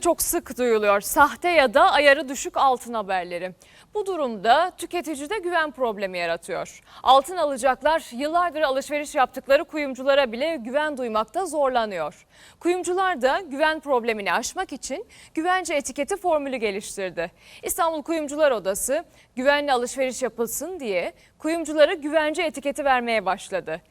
Çok sık duyuluyor sahte ya da ayarı düşük altın haberleri. Bu durumda tüketicide güven problemi yaratıyor. Altın alacaklar yıllardır alışveriş yaptıkları kuyumculara bile güven duymakta zorlanıyor. Kuyumcular da güven problemini aşmak için güvence etiketi formülü geliştirdi. İstanbul Kuyumcular Odası güvenli alışveriş yapılsın diye kuyumculara güvence etiketi vermeye başladı.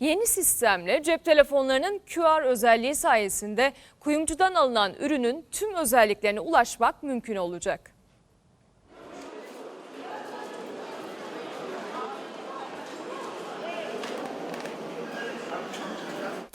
Yeni sistemle cep telefonlarının QR özelliği sayesinde kuyumcudan alınan ürünün tüm özelliklerine ulaşmak mümkün olacak.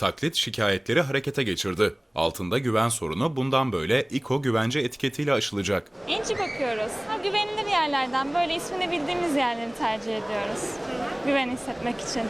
Taklit şikayetleri harekete geçirdi. Altında güven sorunu bundan böyle İKO güvence etiketiyle aşılacak. İnci bakıyoruz. Ha, güvenilir yerlerden böyle ismini bildiğimiz yerleri tercih ediyoruz. Güven hissetmek için.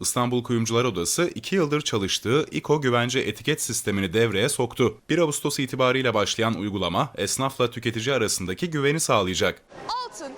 İstanbul Kuyumcular Odası 2 yıldır çalıştığı İKO güvence etiket sistemini devreye soktu. 1 Ağustos itibariyle başlayan uygulama esnafla tüketici arasındaki güveni sağlayacak. altın,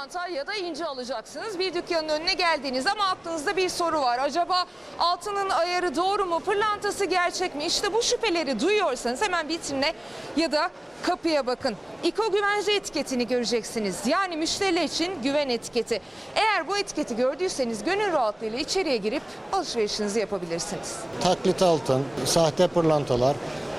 pırlanta ya da inci alacaksınız. Bir dükkanın önüne geldiniz ama aklınızda bir soru var. Acaba altının ayarı doğru mu, pırlantası gerçek mi? İşte bu şüpheleri duyuyorsanız hemen vitrine ya da kapıya bakın. İko güvence etiketini göreceksiniz. Yani müşteriler için güven etiketi. Eğer bu etiketi gördüyseniz gönül rahatlığıyla içeriye girip alışverişinizi yapabilirsiniz. taklit altın, sahte pırlantalar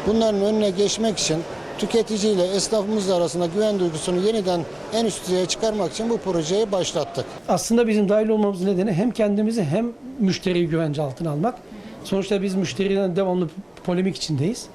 bunların önüne geçmek için tüketiciyle esnafımız arasında güven duygusunu yeniden en üst düzeye çıkarmak için bu projeyi başlattık. Aslında bizim dahil olmamızın nedeni hem kendimizi hem müşteriyi güvence altına almak. Sonuçta biz müşteriyle devamlı polemik içindeyiz.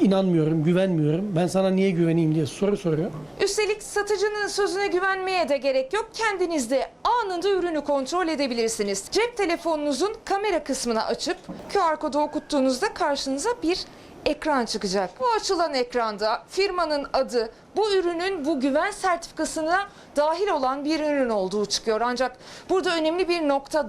İnanmıyorum, güvenmiyorum. Ben sana niye güveneyim diye soru soruyor. Üstelik satıcının sözüne güvenmeye de gerek yok. Kendiniz de anında ürünü kontrol edebilirsiniz. Cep telefonunuzun kamera kısmını açıp QR kodu okuttuğunuzda karşınıza bir ekran çıkacak. Bu açılan ekranda firmanın adı, bu ürünün bu güven sertifikasına dahil olan bir ürün olduğu çıkıyor. Ancak burada önemli bir nokta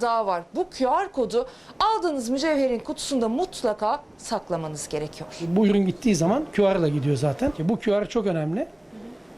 daha var. Bu QR kodu aldığınız mücevherin kutusunda mutlaka saklamanız gerekiyor. Bu ürün gittiği zaman QR ile gidiyor zaten. Bu QR çok önemli.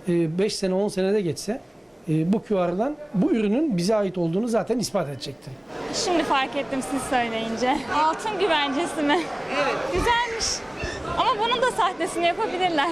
5 sene 10 senede geçse e, bu QR'dan bu ürünün bize ait olduğunu zaten ispat edecektir. Şimdi fark ettim siz söyleyince. Altın güvencesi mi? Evet. Güzelmiş. Da sahtesini yapabilirler.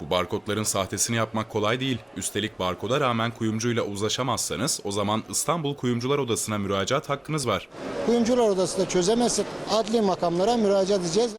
Bu barkodların sahtesini yapmak kolay değil. Üstelik barkoda rağmen kuyumcuyla uzlaşamazsanız o zaman İstanbul Kuyumcular Odası'na müracaat hakkınız var. Kuyumcular Odası da çözemezsek adli makamlara müracaat edeceğiz.